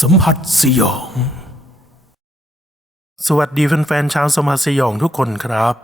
สัมผัสสยอง สวัสดีแฟนๆชาวสมาสยองทุกคนครับ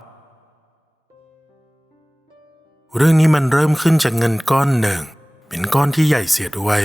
เรื่องนี้มันเริ่มขึ้นจากเงินก้อนหนึ่ง เป็นก้อนที่ใหญ่เสียด้วย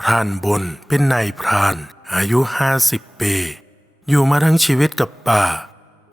พรานบุญเป็นนายพราน อายุห้าสิบปี อยู่มาทั้งชีวิตกับป่า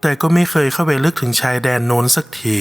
แต่ก็ไม่เคยเข้าไปลึกถึงชายแดนโน้นสักที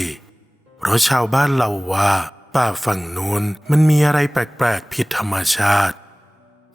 เพราะชาวบ้านเราว่า ป่าฝั่งโน้นมันมีอะไรแปลกๆผิดธรรมชาติ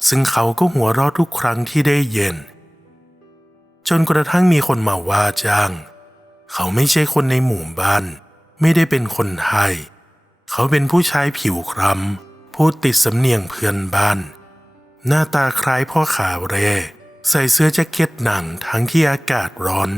ซึ่งเขาก็หัวเราะทุกครั้งที่ได้เย็น จนกระทั่งมีคนมาว่าจ้าง เขาไม่ใช่คนในหมู่บ้าน ไม่ได้เป็นคนไทย เขาเป็นผู้ชายผิวคล้ำพูดติดสำเนียงเพื่อนบ้าน หน้าตาคล้ายพ่อขาเร่ ใส่เสื้อแจ็คเก็ตหนังทั้งที่อากาศร้อน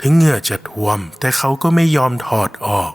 ถึงเหงื่อจะท่วมแต่เขาก็ไม่ยอมถอดออก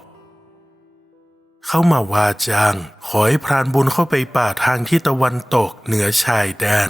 เขามาว่าจ้าง ขอให้พรานบุญเข้าไปป่าทางที่ตะวันตกเหนือชายแดน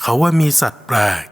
เขาว่ามีสัตว์แปลก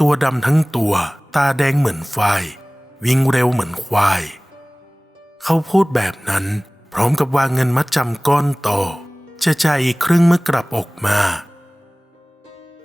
ตัวดำทั้งตัว ตาแดงเหมือนไฟ วิ่งเร็วเหมือนควาย เขาพูดแบบนั้น พร้อมกับวางเงินมัดจำก้อนโตจะจ่ายอีกครึ่งเมื่อกลับออกมา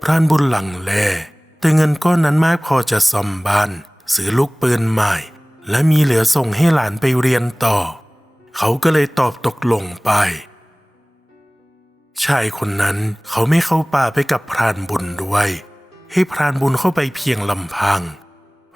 พรานบุญหลังแล แต่เงินก้อนนั้นมากพอจะซ่อมบ้านซื้อลูกปืนใหม่ และมีเหลือส่งให้หลานไปเรียนต่อ เขาก็เลยตอบตกลงไป ชายคนนั้นเขาไม่เข้าป่าไปกับพรานบุญด้วย ให้พรานบุญเข้าไปเพียงลำพัง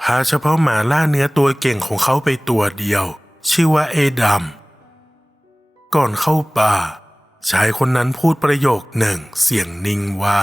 พาเฉพาะหมาล่าเนื้อตัวเก่งของเขาไปตัวเดียว ชื่อว่าเอดำก่อนเข้าป่า ชายคนนั้นพูดประโยคหนึ่งเสียงนิ่งว่า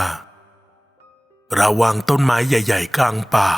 ระวังต้นไม้ใหญ่ ๆ กลางป่า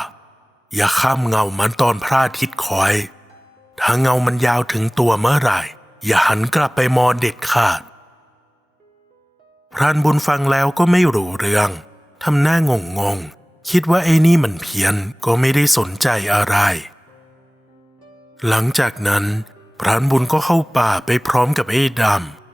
อย่าข้ามเงามันตอนพระอาทิตย์คอย ถ้าเงามันยาวถึงตัวเมื่อไหร่ อย่าหันกลับไปมองเด็ดขาด พรานบุญฟังแล้วก็ไม่รู้เรื่องทำหน้างงงงคิดว่าไอ้นี่มันเพี้ยนก็ไม่ได้สนใจอะไร หลังจากนั้นพรานบุญก็เข้าป่าไปพร้อมกับไอ้ด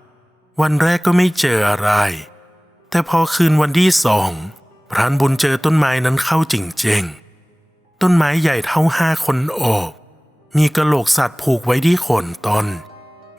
ำวันแรกก็ไม่เจออะไร แต่พอคืนวันที่สองพรานบุญเจอต้นไม้นั้นเข้าจริงๆ ต้นไม้ใหญ่เท่าห้าคนโอบ มีกระโหลกสัตว์ผูกไว้ที่โคนต้น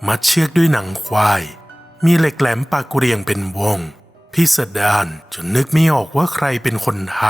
มัดเชือกด้วยหนังควาย มีเหล็กแหลมปากเรียงเป็นวง พิสดารจนนึกไม่ออกว่าใครเป็นคนท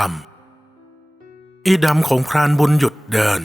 ำไอ้ดำของพรานบุญหยุดเดิน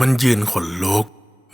มันยืนขนลุก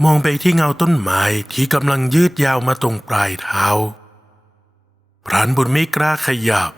มองไปที่เงาต้นไม้ที่กำลังยืดยาวมาตรงปลายเท้า พรานบุญไม่กล้าขยับ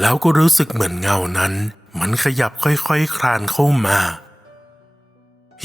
แล้วก็รู้สึกเหมือนเงานั้น มันขยับค่อยๆคคลานเข้ามา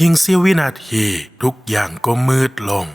เพียงเสี้ยววินาทีทุกอย่างก็มืดลง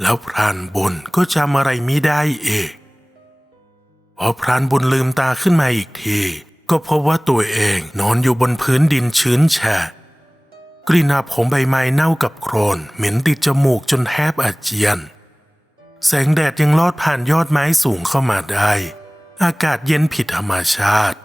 แล้วพรานบุญก็จำอะไรไม่ได้เอกพอพรานบุญลืมตาขึ้นมาอีกที ก็พบว่าตัวเองนอนอยู่บนพื้นดินชื้นแฉะกลิ่นอับของใบไม้เน่ากับโครนเหม็นติดจมูกจนแทบอาเจียน แสงแดดยังลอดผ่านยอดไม้สูงเข้ามาได้ อากาศเย็นผิดธรรมชาติ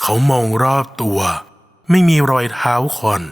เขามองรอบตัว ไม่มีรอยเท้าคน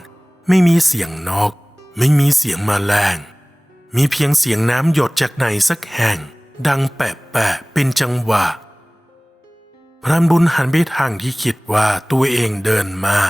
ไม่มีเสียงนก ไม่มีเสียงมแมลง มีเพียงเสียงน้ำหยดจากไหนสักแห่ง ดังแปะแปะเป็นจังหวะ พรานบุญหันไปทางที่คิดว่าตัวเองเดินมา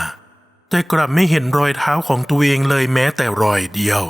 แต่กลับไม่เห็นรอยเท้าของตัวเองเลยแม้แต่รอยเดียว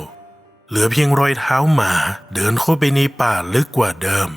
เหลือเพียงรอยเท้าหมาเดินเข้าไปในป่าลึกกว่าเดิม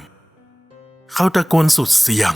เขาตะโกนสุดเสียง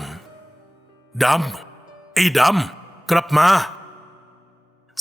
ดำไอ้ดำกลับมา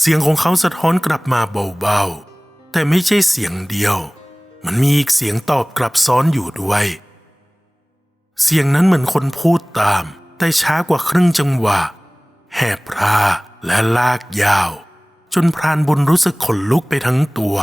เสียงของเขาสะท้อนกลับมาเบาๆ แต่ไม่ใช่เสียงเดียว มันมีอีกเสียงตอบกลับซ้อนอยู่ด้วย เสียงนั้นเหมือนคนพูดตาม แต่ช้ากว่าครึ่งจังหวะ แหบพราและลากยาว จนพรานบุญรู้สึกขนลุกไปทั้งตัว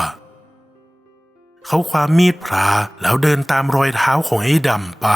เขาคว้ามีดพระแล้วเดินตามรอยเท้าของไอ้ดำไป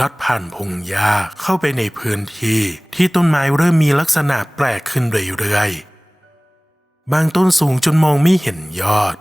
ลัดผ่านพงหญ้าเข้าไปในพื้นที่ที่ต้นไม้เริ่มมีลักษณะแปลกขึ้นเรื่อยๆ บางต้นสูงจนมองไม่เห็นยอด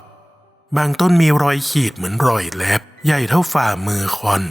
บางต้นมีรอยขีดเหมือนรอยเล็บ ใหญ่เท่าฝ่ามือคน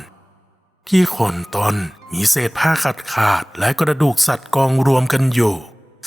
ที่โคนต้นมีเศษผ้าขาดขาดและกระดูกสัตว์กองรวมกันอยู่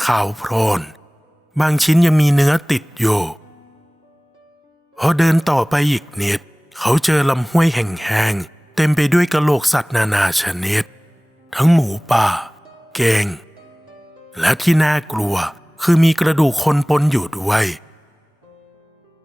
ขาวโพลน บางชิ้นยังมีเนื้อติดอยู่พอเดินต่อไปอีกนิด เขาเจอลำห้วยแห้งๆเต็มไปด้วยกระโหลกสัตว์นานาชนิด ทั้งหมูป่า เกง และที่น่ากลัว คือมีกระดูกคนปนอยู่ด้วย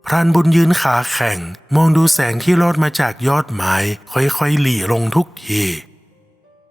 พรานบุญยืนขาแข็งมองดูแสงที่ลอดมาจากยอดไม้ค่อยๆหลี่ลงทุกที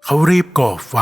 เขารีบก่อไฟ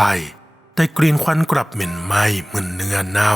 แต่กลิ่นควันกลับเหม็นไหม้เหมือนเนื้อเน่า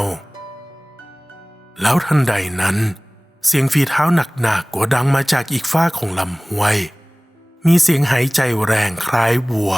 แล้วทันใดนั้น เสียงฝีเท้าหนักๆก็ดังมาจากอีกฝ้าของลำห้วย มีเสียงหายใจแรงคล้ายวัว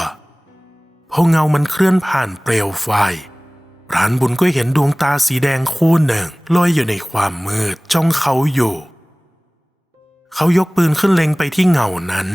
พอเงามันเคลื่อนผ่านเปลวไฟ พรานบุญก็เห็นดวงตาสีแดงคู่หนึ่งลอยอยู่ในความมืดจ้องเขาอยู่ เขายกปืนขึ้นเล็งไปที่เงานั้น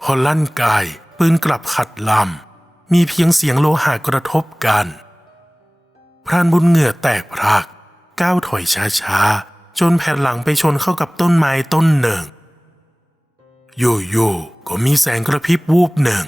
พอลั่นกายปืนกลับขัดลำ มีเพียงเสียงโลหะกระทบกัน พรานบุญเหงื่อแตกพราก ก้าวถอยช้าๆ จนแผ่นหลังไปชนเข้ากับต้นไม้ต้นหนึ่ง อยู่ๆก็มีแสงกระพริบวูบหนึ่ง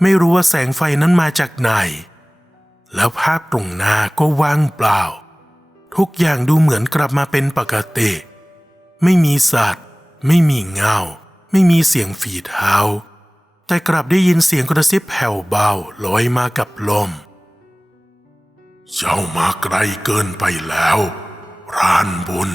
ไม่รู้ว่าแสงไฟนั้นมาจากไหน แล้วภาพตรงหน้าก็ว่างเปล่า ทุกอย่างดูเหมือนกลับมาเป็นปกติ ไม่มีสัตว์ ไม่มีเงา ไม่มีเสียงฝีเท้า แต่กลับได้ยินเสียงกระซิบแผ่วเบาลอยมากับลม เจ้ามาไกลเกินไปแล้วรานบุญ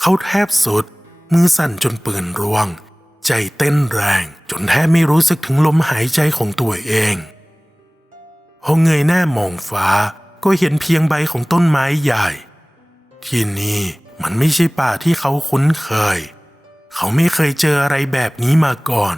เขาแทบสุด มือสั่นจนปืนร่วง ใจเต้นแรงจนแทบไม่รู้สึกถึงลมหายใจของตัวเอง พอเงยหน้ามองฟ้าก็เห็นเพียงใบของต้นไม้ใหญ่ ที่นี่มันไม่ใช่ป่าที่เขาคุ้นเคย เขาไม่เคยเจออะไรแบบนี้มาก่อน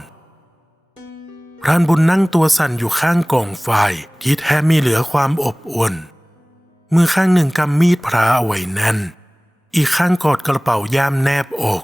พรานบุญนั่งตัวสั่นอยู่ข้างกองไฟที่แทบไม่เหลือความอบอุ่นมือข้างหนึ่งกำมีดพระเอาไว้แน่น อีกข้างกอดกระเป๋าย่ามแนบอก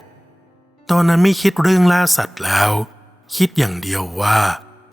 ตอนนั้นไม่คิดเรื่องล่าสัตว์แล้ว คิดอย่างเดียวว่า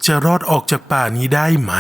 จะรอดออกจากป่านี้ได้ไหม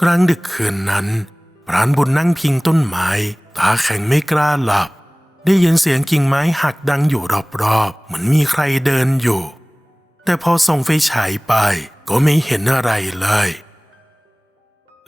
กลางดึกคืนนั้นพรานบุญนั่งพิงต้นไม้ ตาแข็งไม่กล้าหลับ ได้ยินเสียงกิ่งไม้หักดังอยู่รอบๆ เหมือนมีใครเดินอยู่ แต่พอส่องไฟฉายไปก็ไม่เห็นอะไรเลย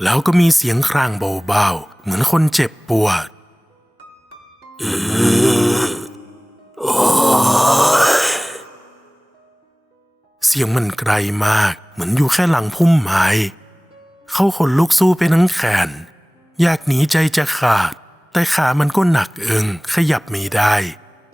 แล้วก็มีเสียงครางเบาๆ เหมือนคนเจ็บปวดเสียงมันไกลมาก เหมือนอยู่แค่หลังพุ่มไม้ เขาขนลุกสู้ไปทั้งแขน อยากหนีใจจะขาด แต่ขามันก็หนักเอิงขยับไม่ได้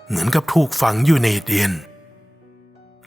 เหมือนกับถูกฝังอยู่ในเดียน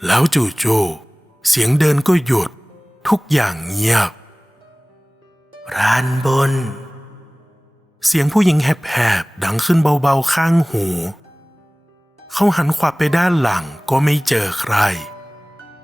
แล้วจู่ๆเสียงเดินก็หยุด ทุกอย่างเงียบพรานบน เสียงผู้หญิงแหบๆดังขึ้นเบาๆข้างหู เขาหันขวับไปด้านหลังก็ไม่เจอใคร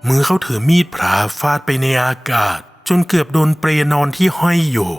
มือเขาถือมีดพระฟาดไปในอากาศ จนเกือบโดนเปลนอนที่ห้อยอยู่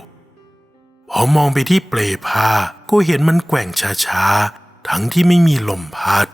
พอมองไปที่เปลผ้าก็เห็นมันแกว่งช้าๆ ทั้งที่ไม่มีลมพัด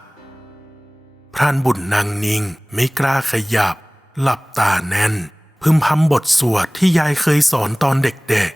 พรานบุญนางนิ่งไม่กล้าขยับ หลับตาแน่น พึมพำบทสวดที่ยายเคยสอนตอนเด็ก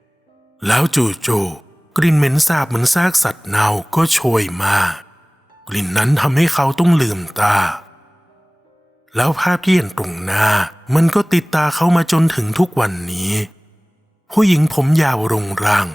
ๆ แล้วจู่ๆกลิ่นเหม็นสาบเหมือนซากสัตว์เน่าก็โชยมา กลิ่นนั้นทำให้เขาต้องลืมตา แล้วภาพที่เห็นตรงหน้า มันก็ติดตาเขามาจนถึงทุกวันนี้ ผู้หญิงผมยาวรงรัง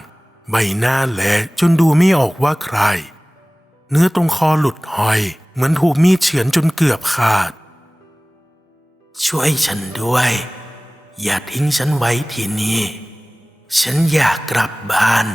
ใบหน้าแหละจนดูไม่ออกว่าใคร เนื้อตรงคอหลุดหอย เหมือนถูกมีดเฉือนจนเกือบขาด ช่วยฉันด้วย อย่าทิ้งฉันไว้ที่นี่ ฉันอยากกลับบ้าน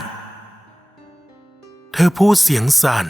เธอพูดเสียงสั่น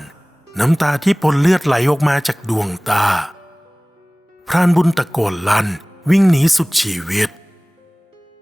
น้ำตาที่ปนเลือดไหลออกมาจากดวงตา พรานบุญตะโกนลั่น วิ่งหนีสุดชีวิต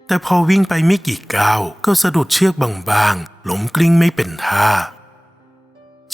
แต่พอวิ่งไปไม่กี่ก้าวก็สะดุดเชือกบางๆหลมกลิ้งไม่เป็นท่า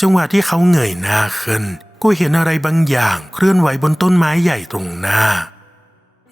จังหวะที่เขาเงยหน้าขึ้นก็เห็นอะไรบางอย่างเคลื่อนไหวบนต้นไม้ใหญ่ตรงหน้า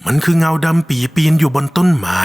มันคือเงาดำปีปีนอยู่บนต้นไม้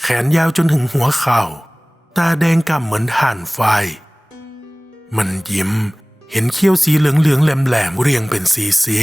แขนยาวจนถึงหัวเข่า ตาแดงก่ำเหมือนถ่านไฟ มันยิ้มเห็นเขี้ยวสีเหลืองๆแหลมๆเรียงเป็นซีซี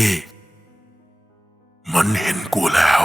มันเห็นกูแล้ว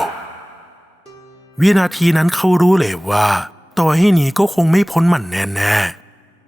วินาทีนั้นเขารู้เลยว่า ต่อให้หนีก็คงไม่พ้นมันแน่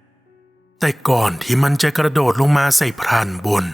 ๆ แต่ก่อนที่มันจะกระโดดลงมาใส่พรานบน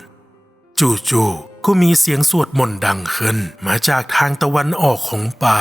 จู่ๆก็มีเสียงสวดมนต์ดังขึ้นมาจากทางตะวันออกของป่า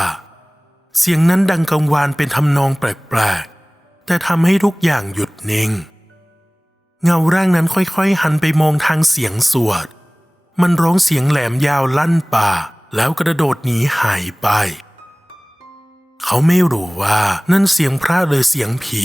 เสียงนั้นดังกังวานเป็นทำนองแปลกๆ แต่ทำให้ทุกอย่างหยุดนิ่ง เงาร่างนั้นค่อยๆ หันไปมองทางเสียงสวดมันร้องเสียงแหลมยาวลั่นป่า แล้วกระโดดหนีหายไป เขาไม่รู้ว่านั่นเสียงพระหรือเสียงผี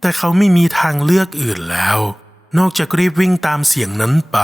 แต่เขาไม่มีทางเลือกอื่นแล้ว นอกจากรีบวิ่งตามเสียงนั้นไป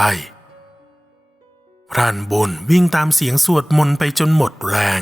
พรานบุญวิ่งตามเสียงสวดมนต์ไปจนหมดแรง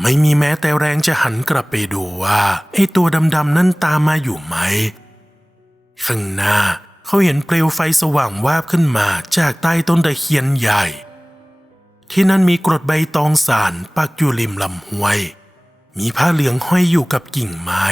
ไม่มีแม้แต่แรงจะหันกลับไปดูว่าไอ้ตัวดำๆนั่นตามมาอยู่ไหม ข้างหน้าเขาเห็นเปลวไฟสว่างวาบขึ้นมาจากใต้ต้นตะเคียนใหญ่ ที่นั่นมีกรดใบตองสารปักอยู่ริมลำห้วย มีผ้าเหลืองห้อยอยู่กับกิ่งไม้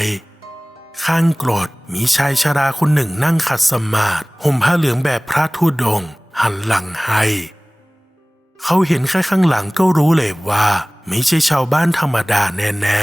ข้างกรดมีชายชราคนหนึ่งนั่งขัดสมาธิห่มผ้าเหลืองแบบพระธุดงค์หันหลังให้เขาเห็นแค่ข้างหลังก็รู้เลยว่า ไม่ใช่ชาวบ้านธรรมดาแน่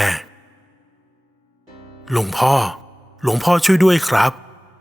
ๆ หลวงพ่อ หลวงพ่อช่วยด้วยครับ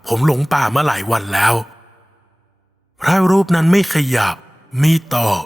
ผมหลงป่ามาหลายวันแล้ว พระรูปนั้นไม่ขยับ ไม่ตอบ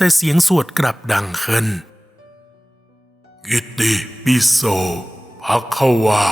แต่เสียงสวดกลับดังขึ้น กิตติปิโสพักเข้าว่า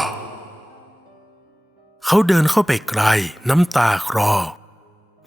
เขาเดินเข้าไปไกลน้ำตาคลอ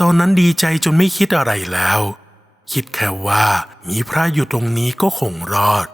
ตอนนั้นดีใจจนไม่คิดอะไรแล้ว คิดแค่ว่ามีพระอยู่ตรงนี้ก็คงรอด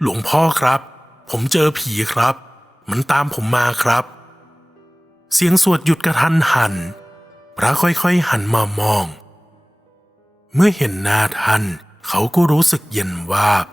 หลวงพ่อครับ ผมเจอผีครับ มันตามผมมาครับ เสียงสวดหยุดกระทันหัน พระค่อยๆหันมามอง เมื่อเห็นหน้าท่าน เขาก็รู้สึกเย็นวาบ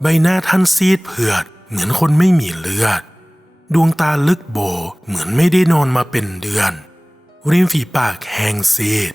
ใบหน้าท่านซีดเผือด เหมือนคนไม่มีเลือด ดวงตาลึกโบเหมือนไม่ได้นอนมาเป็นเดือน ริมฝีปากแห้งซีด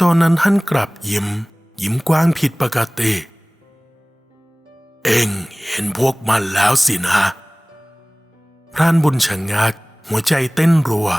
ตอนนั้นท่านกลับยิ้ม ยิ้มกว้างผิดปกติ เอ็งเห็นพวกมันแล้วสินะพรานบุญชะงักหัวใจเต้นรัว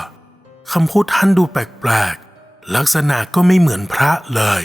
คำพูดท่านดูแปลก ลักษณะก็ไม่เหมือนพระเลย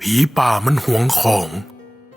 ผีป่ามันหวงของ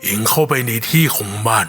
เองเข้าไปในที่ของมัน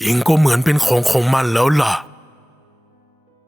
เองก็เหมือนเป็นของของมันแล้วล่ะ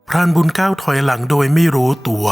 พรานบุญก้าวถอยหลังโดยไม่รู้ตัว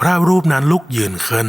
พระรูปนั้นลุกยืนขึ้น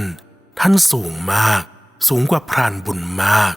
ท่านสูงมาก สูงกว่าพรานบุญมาก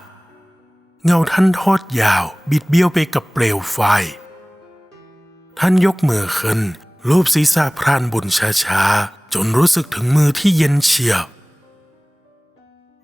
เงาท่านทอดยาว บิดเบี้ยวไปกับเปลวไฟ ท่านยกมือขึ้นลูบศีรษะพรานบุญช้าๆ จนรู้สึกถึงมือที่เย็นเฉียบ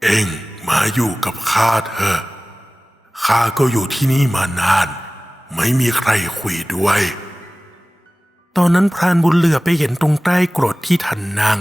เอ็งมาอยู่กับข้าเถอะ ข้าก็อยู่ที่นี่มานาน ไม่มีใครคุยด้วย ตอนนั้นพรานบุญเหลือไปเห็นตรงใต้กรดที่ทันนั่ง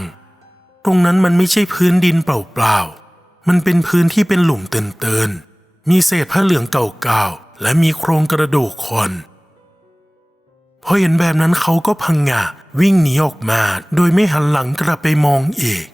ตรงนั้นมันไม่ใช่พื้นดินเปล่าๆ มันเป็นพื้นที่เป็นหลุมเตือนๆ มีเศษผ้าเหลืองเก่าๆ และมีโครงกระดูกคนพอเห็นแบบนั้นเขาก็พังงะ วิ่งหนีออกมาโดยไม่หันหลังกลับไปมองอีก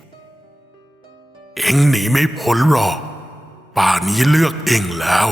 เอ็งหนีไม่พ้นหรอก ป่านี้เลือกเองแล้ว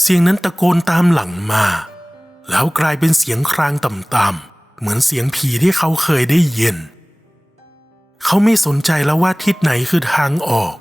เสียงนั้นตะโกนตามหลังมา แล้วกลายเป็นเสียงครางต่ำๆเหมือนเสียงผีที่เขาเคยได้ยิน เขาไม่สนใจแล้วว่าทิศไหนคือทางออก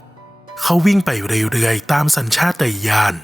เขาวิ่งไปเรื่อยๆตามสัญชาตญาณ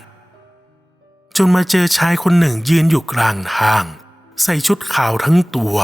จนมาเจอชายคนหนึ่งยืนอยู่กลางทาง ใส่ชุดขาวทั้งตัว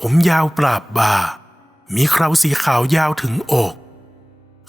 ผมยาวปราบบ่า มีเคราสีขาวยาวถึงอก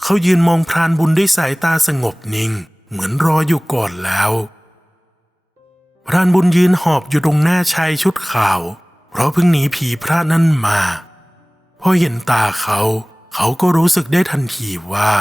เขายืนมองพรานบุญด้วยสายตาสงบนิ่ง เหมือนรออยู่ก่อนแล้ว พรานบุญยืนหอบอยู่ตรงหน้าชายชุดขาว เพราะเพิ่งหนีผีพระนั่นมาพอเห็นตาเขา เขาก็รู้สึกได้ทันทีว่า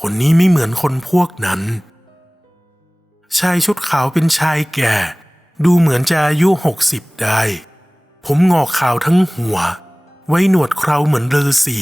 คนนี้ไม่เหมือนคนพวกนั้นชายชุดขาวเป็นชายแก่ ดูเหมือนจะอายุหกสิบได้ ผมงอกขาวทั้งหัว ไว้หนวดเคราเหมือนฤาษี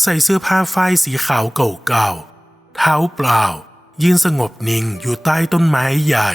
ใส่เสื้อผ้าฝ้ายสีขาวเก่าๆ เท้าเปล่า ยืนสงบนิ่งอยู่ใต้ต้นไม้ใหญ่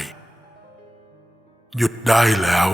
หยุดได้แล้ว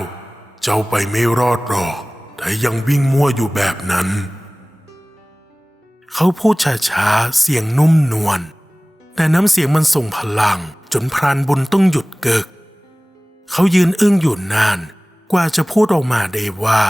เจ้าไปไม่รอดหรอกแต่ยังวิ่งมั่วอยู่แบบนั้น เขาพูดช้าๆ เสียงนุ่มนวล แต่น้ำเสียงมันส่งพลังจนพรานบุญต้องหยุดเกิก เขายืนอึ้งอยู่นาน กว่าจะพูดออกมาได้ว่า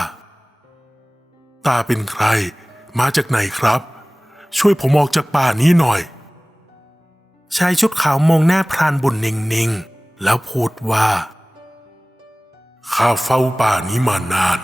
ตาเป็นใคร มาจากไหนครับ ช่วยผมออกจากป่านี้หน่อย ชายชุดขาวมองหน้าพรานบุญนิ่งๆ แล้วพูดว่า ข้าเฝ้าป่านี้มานาน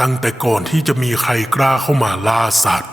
ตั้งแต่ก่อนที่จะมีใครกล้าเข้ามาล่าสัตว์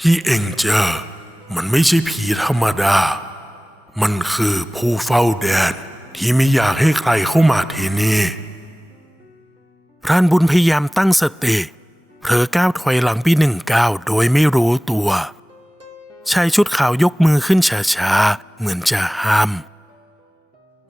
ที่เอ็งเจอ มันไม่ใช่ผีธรรมดา มันคือผู้เฝ้าแดน ที่ไม่อยากให้ใครเข้ามาที่นี่พรานบุญพยายามตั้งสติเผลอก้าวถอยหลังไปหนึ่งก้าวโดยไม่รู้ตัวชายชุดขาวยกมือขึ้นช้าๆเหมือนจะห้าม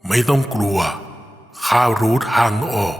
ไม่ต้องกลัว ข้ารู้ทางออก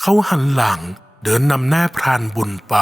เขาหันหลังเดินนำหน้าพรานบุญไป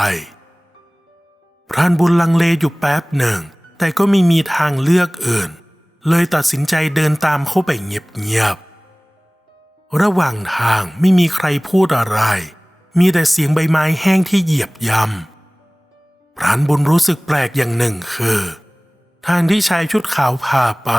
พรานบุญลังเลอยู่แป๊บหนึ่ง แต่ก็ไม่มีทางเลือกอื่น เลยตัดสินใจเดินตามเข้าไปเงียบๆ ระหว่างทางไม่มีใครพูดอะไร มีแต่เสียงใบไม้แห้งที่เหยียบย่ำพรานบุญรู้สึกแปลกอย่างหนึ่งคือทางที่ชายชุดขาวพาไป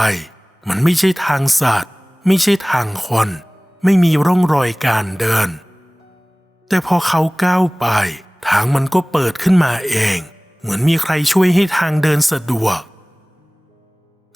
มันไม่ใช่ทางสัตว์ ไม่ใช่ทางคน ไม่มีร่องรอยการเดิน แต่พอเขาก้าวไป ทางมันก็เปิดขึ้นมาเอง เหมือนมีใครช่วยให้ทางเดินสะดวก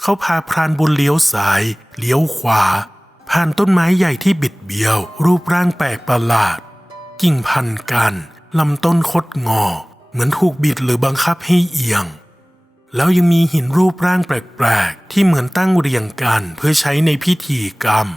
เขาพาพรานบุญเลี้ยวซ้าย เลี้ยวขวา ผ่านต้นไม้ใหญ่ที่บิดเบี้ยว รูปร่างแปลกประหลาด กิ่งพันกันลำต้นคดงอ เหมือนถูกบิดหรือบังคับให้เอียง แล้วยังมีหินรูปร่างแปลกๆ ที่เหมือนตั้งเรียงกันเพื่อใช้ในพิธีกรรม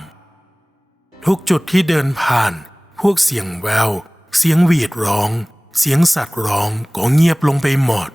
ทุกจุดที่เดินผ่าน พวกเสียงแวว เสียงหวีดร้อง เสียงสัตว์ร้องก็เงียบลงไปหมด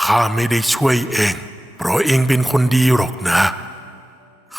ข้าไม่ได้ช่วยเอง เพราะเองเป็นคนดีหรอกนะ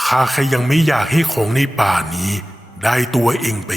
ข้าแค่ยังไม่อยากให้ของในป่านี้ ได้ตัวเองไป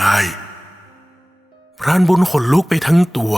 ง่ายๆ พรานบุญขนลุกไปทั้งตัว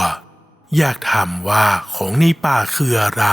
อยากถามว่าของในป่าคืออะไร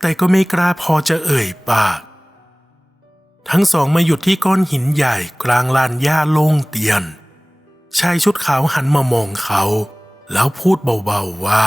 แต่ก็ไม่กล้าพอจะเอ่ยปาก ทั้งสองมาหยุดที่ก้อนหินใหญ่กลางลานหญ้าโล่งเตียน ชายชุดขาวหันมามองเขา แล้วพูดเบาๆว่า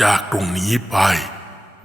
จากตรงนี้ไป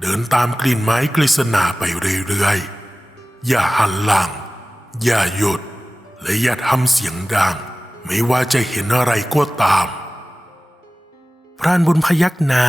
เดินตามกลิ่นไม้กฤษณาไปเรื่อยๆ อย่าหันหลัง อย่าหยุด และอย่าทำเสียงดัง ไม่ว่าจะเห็นอะไรก็ตาม พรานบุญพยักหน้า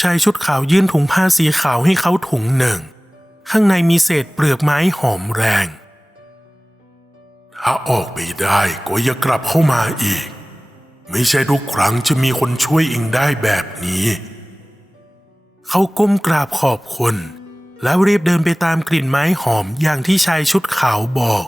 ชายชุดขาวยื่นถุงผ้าสีขาวให้เขาถุงหนึ่ง ข้างในมีเศษเปลือกไม้หอมแรง ถ้าออกไปได้ก็อย่ากลับเข้ามาอีก ไม่ใช่ทุกครั้งจะมีคนช่วยเองได้แบบนี้ เขาก้มกราบขอบคุณ แล้วรีบเดินไปตามกลิ่นไม้หอมอย่างที่ชายชุดขาวบอก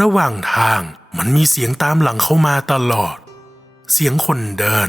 ระหว่างทางมันมีเสียงตามหลังเข้ามาตลอด เสียงคนเดิน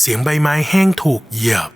เสียงใบไม้แห้งถูกเหยียบ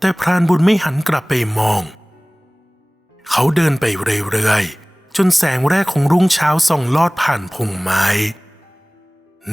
แต่พรานบุญไม่หันกลับไปมอง เขาเดินไปเรื่อยๆ จนแสงแรกของรุ่งเช้าส่องลอดผ่านพงไม้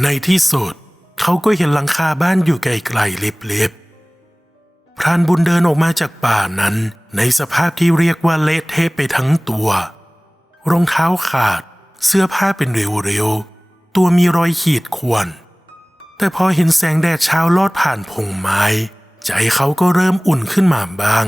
ในที่สุด เขาก็เห็นหลังคาบ้านอยู่ไกลๆลิบๆ พรานบุญเดินออกมาจากป่านั้น ในสภาพที่เรียกว่าเละเทะไปทั้งตัว รองเท้าขาด เสื้อผ้าเป็นเรียวๆ ตัวมีรอยขีดข่วน แต่พอเห็นแสงแดดเช้าลอดผ่านพงไม้ ใจเขาก็เริ่มอุ่นขึ้นมาบ้าง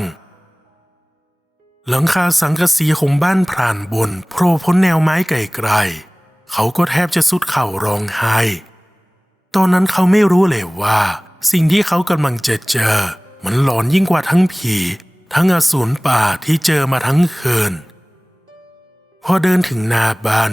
หลังคาสังกะสีของบ้านพรานบนโผล่พ้นแนวไม้ไกลๆเขาก็แทบจะสุดเข่าร้องไห้ ตอนนั้นเขาไม่รู้เลยว่า สิ่งที่เขากำลังจะเจอ มันหลอนยิ่งกว่าทั้งผี ทั้งอสูรป่าที่เจอมาทั้งคืน พอเดินถึงนาบ้าน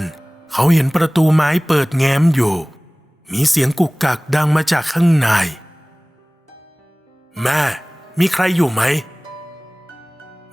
เขาเห็นประตูไม้เปิดแง้มอยู่ มีเสียงกุกกักดังมาจากข้างใน แม่ มีใครอยู่ไหม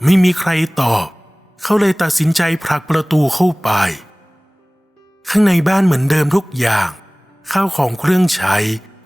ไม่มีใครตอบ เขาเลยตัดสินใจผลักประตูเข้าไป ข้างในบ้านเหมือนเดิมทุกอย่าง ข้าวของเครื่องใช้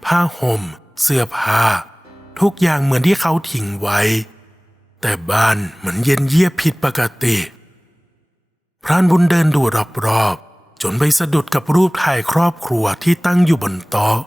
ผ้าห่ม เสื้อผ้า ทุกอย่างเหมือนที่เขาทิ้งไว้ แต่บ้านเหมือนเย็นเยียบผิดปกติ พรานบุญเดินดูรอบๆจนไปสะดุดกับรูปถ่ายครอบครัวที่ตั้งอยู่บนโต๊ะ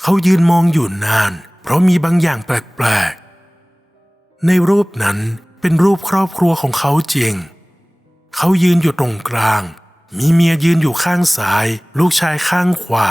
เขายืนมองอยู่นาน เพราะมีบางอย่างแปลกๆ ในรูปนั้นเป็นรูปครอบครัวของเขาจริง เขายืนอยู่ตรงกลาง มีเมียยืนอยู่ข้างซ้าย ลูกชายข้างขวา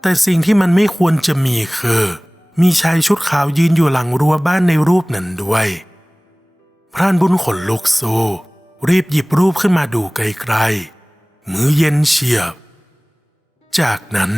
แต่สิ่งที่มันไม่ควรจะมีคือ มีชายชุดขาวยืนอยู่หลังรั้วบ้านในรูปนั้นด้วย พรานบุญขนลุกสู้รีบหยิบรูปขึ้นมาดูไกลๆ มือเย็นเฉียบ จากนั้น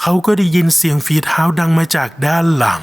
เขาก็ได้ยินเสียงฝีเท้าดังมาจากด้านหลัง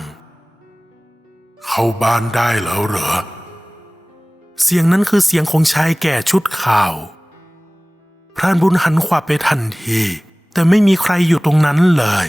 เข้าบ้านได้แล้วเหรอ เสียงนั้นคือเสียงของชายแก่ชุดขาว พรานบุญหันขวับไปทันที แต่ไม่มีใครอยู่ตรงนั้นเลย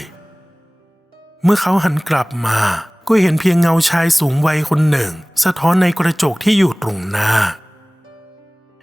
เมื่อเขาหันกลับมา ก็เห็นเพียงเงาชายสูงวัยคนหนึ่ง สะท้อนในกระจกที่อยู่ตรงหน้า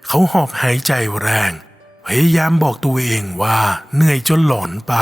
เขาหอบหายใจแรง พยายามบอกตัวเองว่าเหนื่อยจนหลอนไป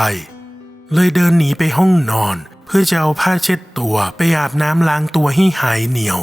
เลยเดินหนีไปห้องนอน เพื่อจะเอาผ้าเช็ดตัวไปอาบน้ำล้างตัวให้หายเหนียว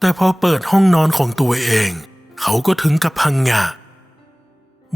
แต่พอเปิดห้องนอนของตัวเอง เขาก็ถึงกับพังงะ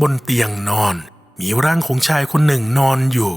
บนเตียงนอนมีร่างของชายคนหนึ่งนอนอยู่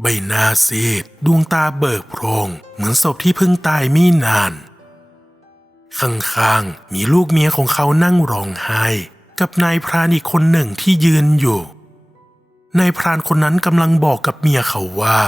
ใบหน้าซีด ดวงตาเบิกโพรง เหมือนศพที่เพิ่งตายไม่นาน ข้างๆมีลูกเมียของเขานั่งร้องไห้ กับนายพรานอีกคนหนึ่งที่ยืนอยู่ นายพรานคนนั้นกำลังบอกกับเมียเขาว่า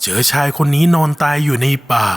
เจอชายคนนี้นอนตายอยู่ในป่า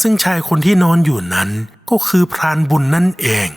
ซึ่งชายคนที่นอนอยู่นั้นก็คือพรานบุญนั่นเอง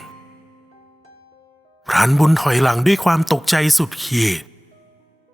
พรานบุญถอยหลังด้วยความตกใจสุดขีด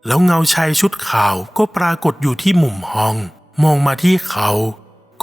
แล้วเงาชายชุดขาวก็ปรากฏอยู่ที่มุมห้อง มองมาที่เขา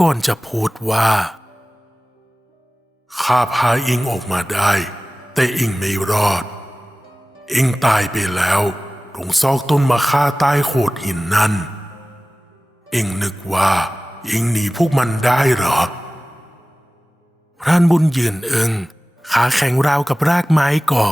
ก่อนจะพูดว่าข้าพาอิงออกมาได้ แต่อิงไม่รอด อิงตายไปแล้วตรงซอกต้นมะค่าใต้โขดหินนั่น อิงนึกว่า อิงหนีพวกมันได้หรอพรานบุญยืนเอิงขาแข็งราวกับรากไม้ก่อ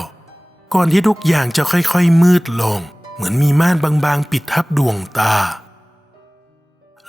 ก่อนที่ทุกอย่างจะค่อยๆมืดลง เหมือนมีม่านบางๆ ปิดทับดวงตา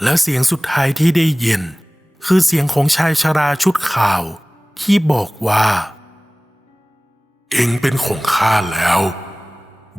และเสียงสุดท้ายที่ได้ยิน คือเสียงของชายชราชุดขาว ที่บอกว่า เองเป็นของข้าแล้ว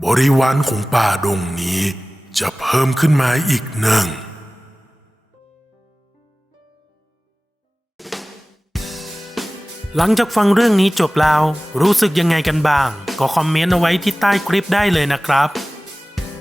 บริวารของป่าดงนี้จะเพิ่มขึ้นมาอีกหนึ่งหลังจากฟังเรื่องนี้จบแล้ว รู้สึกยังไงกันบ้าง ก็คอมเมนต์เอาไว้ที่ใต้คลิปได้เลยนะครับ